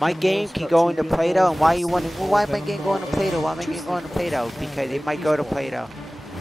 My game can go into Play-Doh, and why you want to? Well, why my game going to Play-Doh? Why my game going to Play-Doh? Because it might go to Play-Doh.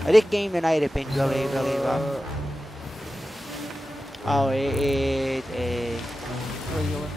I this game tonight has been really, really rough. Oh, it is a Regular.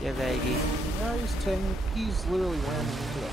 yeah. Yeah, he's ten. He's literally ramming into that.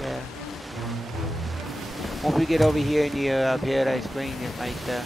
Yeah. Once we get over here in the uh, Paradise Spring, it might. Uh,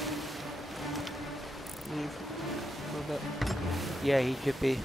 Leave. For a bit. yeah, he could be.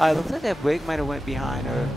Uh, looks like that brake might have went behind her.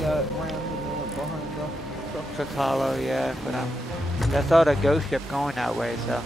Yeah, it rammed and went behind the hollow, yeah, but um, I saw the ghost ship going that way, so.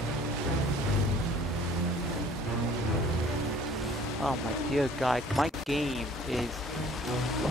Oh my dear God, my game is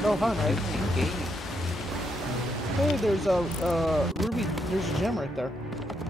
No, mate. losing game. Hey, there's a uh, ruby. There's a gem right there.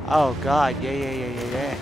Oh God, yeah, yeah, yeah, yeah, yeah.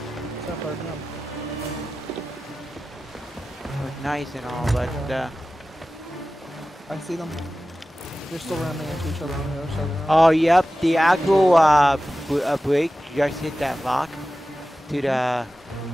Sapphire gem. It was nice and all, but uh, I see them. They're still ramming into each other on the other side. Oh yep, the actual uh, b- uh brake just hit that rock to the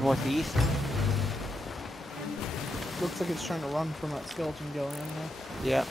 northeast. Looks like it's trying to run from that skeleton going in there. Yep.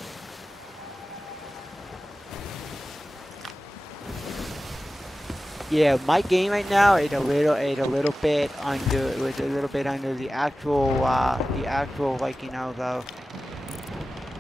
Yeah, my game right now is a little, is a little bit under, it was a little bit under the actual, uh, the actual, like you know, though.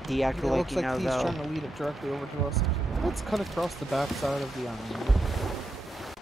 The actual, it like looks you like know, he's though. trying to lead it directly over to us. Let's cut across the backside of the island.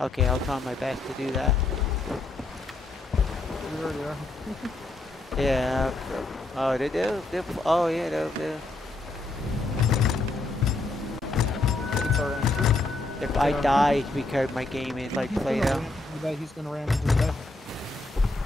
Okay, I'll try my best to do that. We already are. Yeah. Oh, they do. They, oh, yeah, they do. If I die, because my game is like played out. ram into He's gonna ram into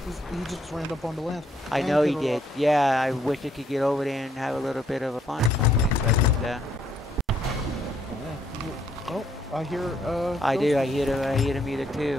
he just rammed up onto land. I And know he did. rock. Yeah, I wish I could get over there and have a little bit of a fun moment, but uh, Yeah. Oh, I hear. Uh, I do. I hear Him, I hear him either too.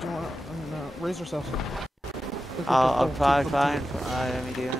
Do you want? I mean, uh, raise yourself. I'll, I'll quick, try. quick, Fine. quick, quick. Uh, let me do it.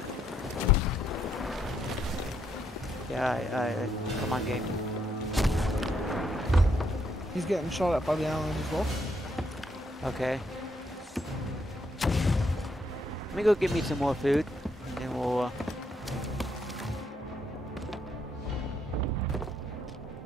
Yeah. I, I, I, come on, game. He's getting shot at by the island as well. Okay. Let me go get me some more food, and then we'll. Uh,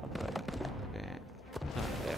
I'll put it- okay. There.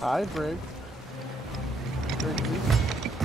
Hi, Brig.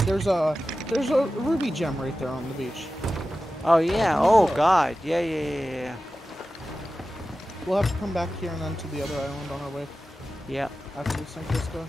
There's a there's a ruby gem right there on the beach. Oh yeah. Oh Oh. God. Yeah, yeah, yeah, yeah. We'll have to come back here and then to the other island on our way Yeah. after this guy.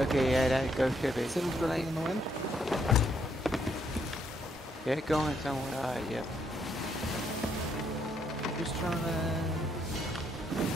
Okay. Yeah. That goes should be. Sail's drifting in the wind. Yeah, going somewhere. Alright. Yep. Just turning.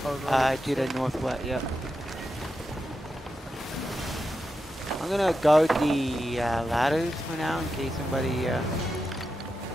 hard Uh, right. to the northwest. Yep. I'm gonna go the uh, ladders for now in case somebody. Uh,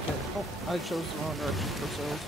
Okay. Oh, I chose the wrong direction for sails.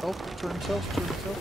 Oh, turn sails, turn sails.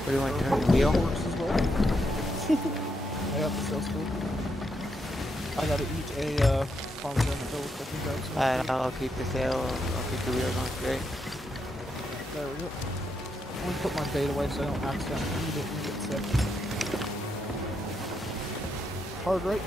what do you want? To turn the wheel. Well. I got the sails full. I gotta eat a uh, pomegranate looks like you. Alright, I'll, I'll keep the sail. I'll keep the wheel going straight. There we go. I'm gonna put my bait away so I don't accidentally eat it and get sick. Hard right.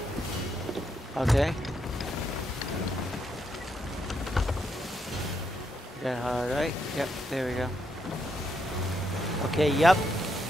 Okay. Got hard right. Yep. There we go. Okay. Yep.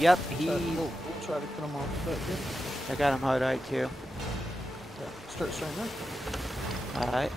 Yep. He. We'll, we'll try to cut him off. But yeah, I got him hard right too. yeah. Start straight now. Alright.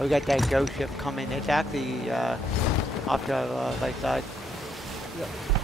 We got that ghost ship coming. It's actually uh, off the uh, right side. Yep.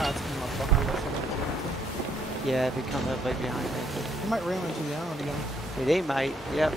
Ah, it's coming up behind us. Yeah, if it comes up right behind me. He might ram into the island again. Yeah, they might. Yep.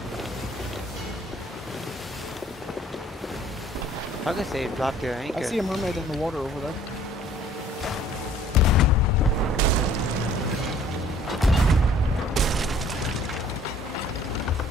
I'm gonna say drop their anchor. I see a mermaid in the water over there.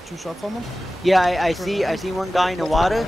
Two shots on them. Yeah, I, I see. I see one guy in the water.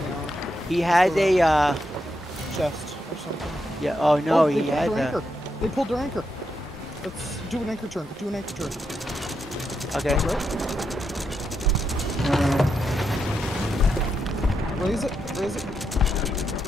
He has a. Uh, chest or something. Yeah. Oh no, oh, they he pulled their anchor. They pulled their anchor. Let's do an anchor turn. Do an anchor turn. Okay. Right? Raise it. Raise it.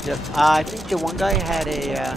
Yep. Uh, I think the one guy had a. Uh,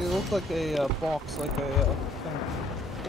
It looked like a uh, box, like a uh, thing.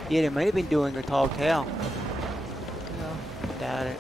yeah, they might have been doing a tall tale. Yeah. Doubt it.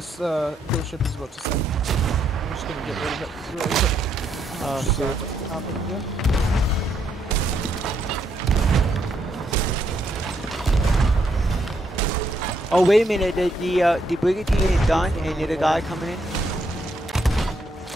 This uh, ghost ship is about to sink. I'm just gonna get rid of it really quick. Oh, shit. have it happen again. Oh, wait a minute. The the, uh, the brigantine is done, and the other guy coming in.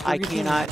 I cannot.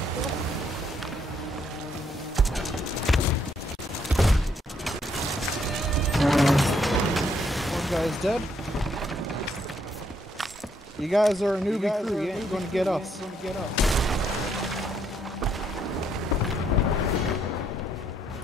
One guy is dead. You guys are a newbie crew. You ain't gonna get us.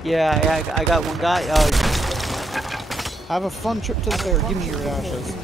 Yeah, yeah, I, I got one guy. Oh, Have a fun trip to the fair. Give me your ashes.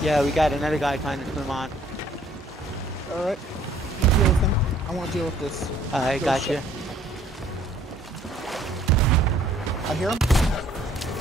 yeah, we got another guy trying to swim on. All right. You deal with him. I want to deal with this. I Go got you. I hear him.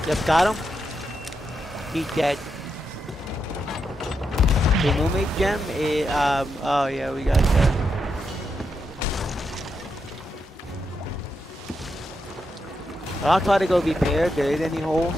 Yep, got him. He's dead. The mermaid gem is, um, oh yeah, we got that. I'll try to go repair if there is any holes.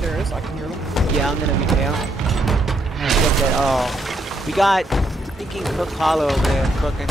There is. I can hear them. Yeah, I'm gonna. Look at, oh. We got thinking Crook's Hollow over there cooking.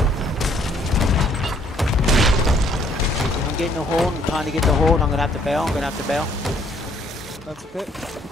I'm getting the hold, I'm trying to get the hold, I'm gonna have to bail, I'm gonna have to bail. That's a bit.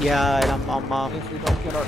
Yeah, and I'm, I'm, um, if we don't get our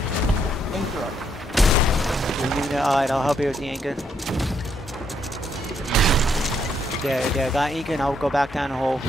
anchor up. Alright, I'll help you with the anchor. There, there, got anchor and I'll go back down the hole.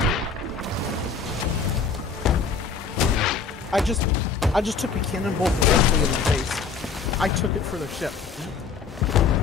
I just, I just took a cannonball directly in the face. I took it for the ship.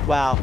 Wow.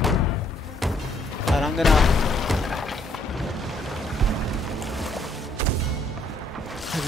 And I'm gonna,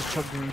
just chugged green.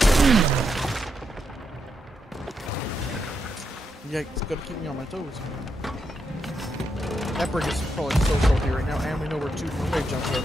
It's gotta keep me on my toes. That brig is probably so salty right now, and we know where two mermaid jumps are.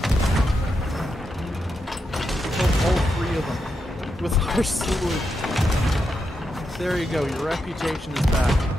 We killed all three of them with our salute. There you go, your reputation is back.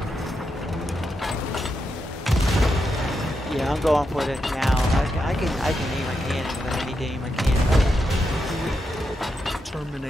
yeah, I'm going for it now. I, I can, I can aim a cannon with any game I can.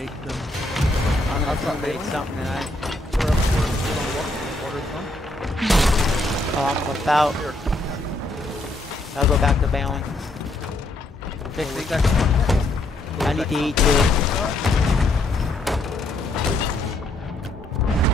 Terminate them. I'm gonna got terminate bailing. something tonight. Where else where is it on water, water from? Oh, I'm about, Here. I'll go back to bailing. We're Fixing. I need to eat too.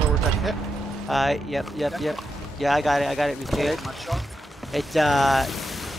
Lower deck hit. Alright, yep, yep, yep. Yeah, I got it, I got it. My shot. It's, uh,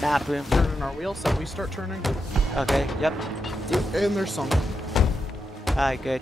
map room. Turning our wheels, so we start turning. Okay, yep. And they're sunk. Alright, good.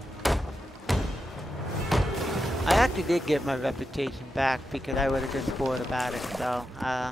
I actually did get my reputation back because I would have just scored about it, so, uh,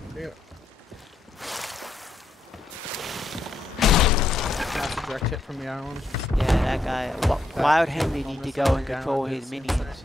That's direct hit from the island. yeah, that guy. Wi- That Wild Henry on need to go and control his insane. minions.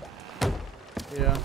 Yeah.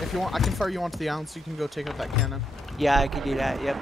If you want, I can fire you onto the island so you can go take out that cannon. Yeah, I can do that, yep.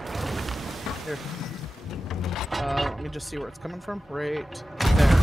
Here. Uh, let me just see where it's coming from. Right there.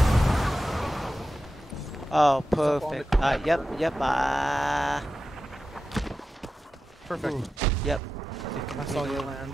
Oh, perfect. Uh, yep, yep, uh, Perfect. Ooh, yep. I saw you land.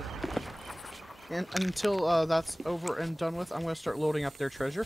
And until uh, that's over and done with, I'm going to start loading up their treasure.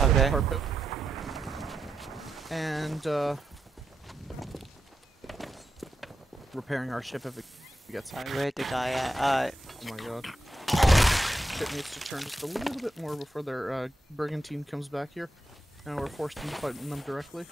Okay. Carpet. And uh, repairing our ship if it gets Alright, where's the guy at? Uh, Oh my god. Ship needs to turn just a little bit more before their uh, brigantine comes back here. And we're forced into fighting them directly.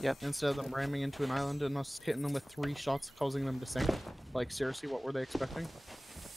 Yep. Instead of them ramming into an island and us hitting them with three shots causing them to sink. Like, seriously, what were they expecting?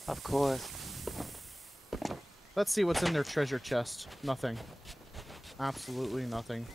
of course. Let's see what's in their treasure chest. Nothing. Absolutely nothing.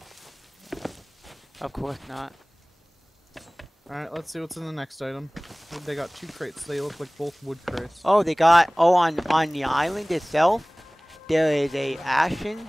Of course not. Alright, let's see what's in the next item. They got two crates. They look like both wood crates. Oh, they got, oh, on, on the island itself, there is a Ashen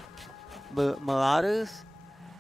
Mu- Marauders,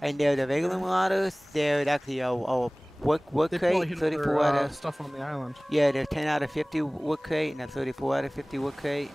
and there's the regular Marauders. There's actually a, a, wood, wood They crate, hid 34 for, out uh, of, stuff on the island. yeah, there's 10 out of 50 wood crate and a 34 out of 50 wood crate.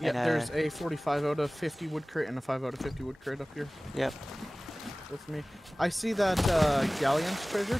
Yeah, And, uh, there's a 45 out of 50 wood crate and a 5 out of 50 wood crate up here Yep. with me. I see that uh, galleon's treasure,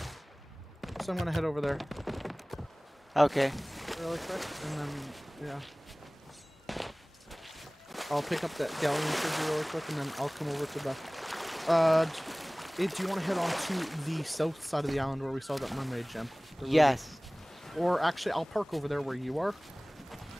so I'm gonna head over there Okay. really quick, and then yeah. I'll pick up that galleon treasure really quick, and then I'll come over to the. Uh, do you want to head on to the south side of the island where we saw that mermaid gem? Yes. Or actually, I'll park over there where you are,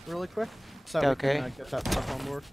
really quick, so Okay. can uh, get that stuff on board.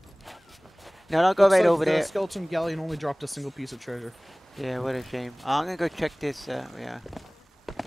No, don't go Looks right like over the there. skeleton galleon only dropped a single piece of treasure. Yeah, what a shame. I'm gonna go check this. Uh, yeah.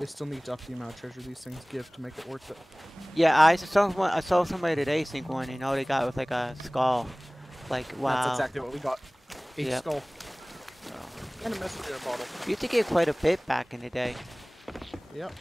They still need to up the amount of treasure these things give to make it worth it. Yeah, I saw one. I saw somebody today sink one, and all they got was like a skull. Like wow. That's exactly what we got. A Yep. skull. And a messenger bottle. You used to get quite a bit back in the day. Yep.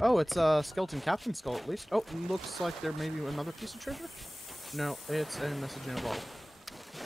Oh, it's a skeleton captain skull at least. Oh, looks like there may be another piece of treasure. No, it's a message in a bottle.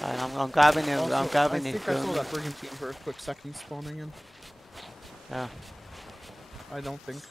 Alright, I'm, I'm grabbing it. I'm grabbing it. I think I saw from- that brigantine for a quick second spawning in. Yeah. I don't think.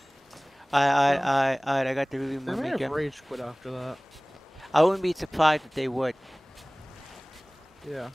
I, I, I, I, I got the ruby They mermaid have rage quit after that. I wouldn't be surprised if they would. Yeah.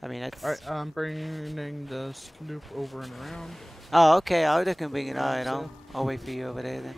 I mean, that's. Alright, I'm bringing the sloop over and around. Oh, okay. I was just gonna bring it. Alright, I'll, I'll wait for you over there then.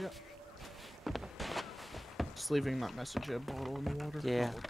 Yeah. Just leaving that message bottle in the water. Yeah. Oh,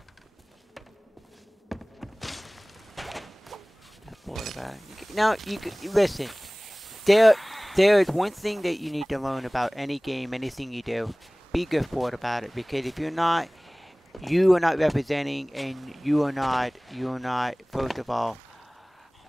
Not about it. You c- Now, you, listen. There, there is one thing that you need to learn about any game, anything you do. Be good sport about it, because if you're not, you are not representing, and you are not, you are not. First of all,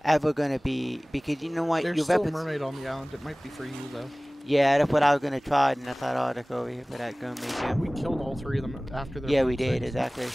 ever gonna be because you know what There's you still a mermaid on the island. It might be for you though. Yeah, that's what I was gonna try, and I thought, oh, to go over here for that gun. We killed all three of them after their Yeah, we did exactly.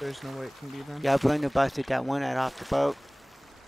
There's no way it can be then. Yeah, Blunder busted that one right off the boat.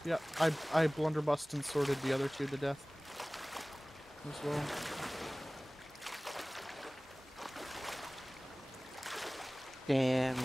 Yeah, I I blunderbussed and sorted the other two to death as well. Damn.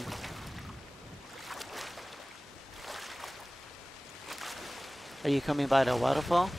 Are you coming by the waterfall?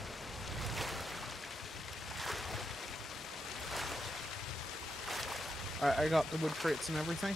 I I got the wood crates and everything.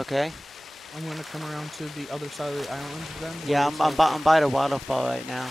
Okay. I'm gonna come around to the other side of the island then. Yeah, I'm, I'm, by, I'm by the waterfall right now.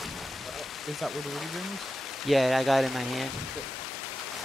Is that where the woody gem is? Yeah, I got it in my hand.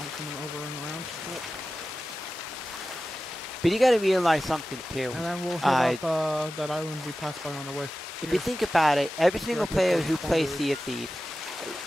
I'm coming over and around to it. But you gotta realize something too. And then we'll hit I- up uh, that island we passed by on the way. If you think about it, every single player who plays. Sea of Thieves,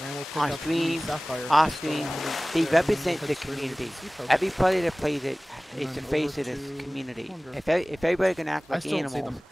And we'll on stream, off stream, they yeah, and then we'll represent the straight over to community. everybody that plays it is the face of this community. If, if everybody can act like still don't see animals, them.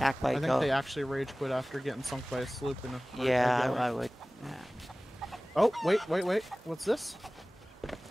act I think they actually rage quit after getting sunk by a sloop in a. yeah. I, I would. Yeah. Oh, wait, wait, wait. What's this?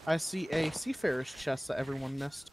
I see a seafarer's chest that everyone missed.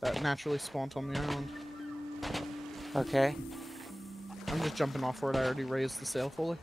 That naturally spawned on the island. Okay. I'm just jumping off where it. I already raised the sail fully.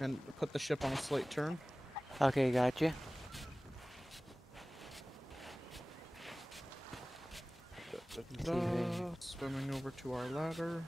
And put the ship on a slight turn. Okay, gotcha. Da, da, da. Swimming over to our ladder.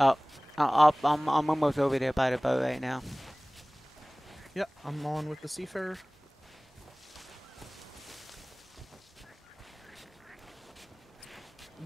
Oh, I, I'll, I'm, I'm almost over there by the boat right now. Yep, I'm on with the seafarer.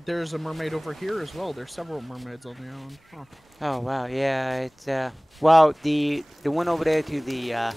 There's a mermaid over here as well. There's several mermaids on the island. Huh. Oh wow, yeah, it's uh, well, the the one over there to the uh,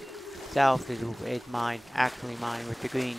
south is is mine, actually mine with the green.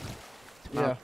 Yeah. smoke.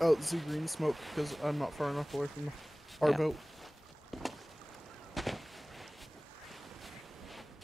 Oh, it's the green smoke because I'm not far enough away from our Yeah. boat.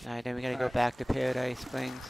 Alright, then we gotta go Alright. back to Paradise Springs.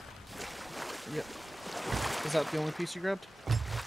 Yep. Is that the only piece you grabbed?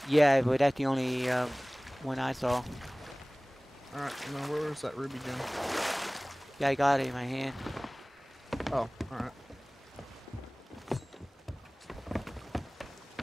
Yeah, but that's the only uh, one I saw. Alright, now where is that ruby gem? Yeah, I got it in my hand. Oh, alright.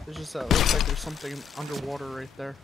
There's just that looks like there's something underwater right there.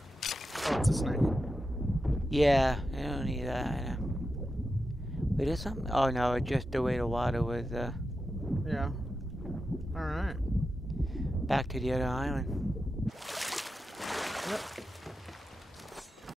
Oh, it's a snake. Yeah, I don't need that. I know. Wait, is something? Oh no, it's just the way the water was. Uh, Yeah. Alright. back to the other island.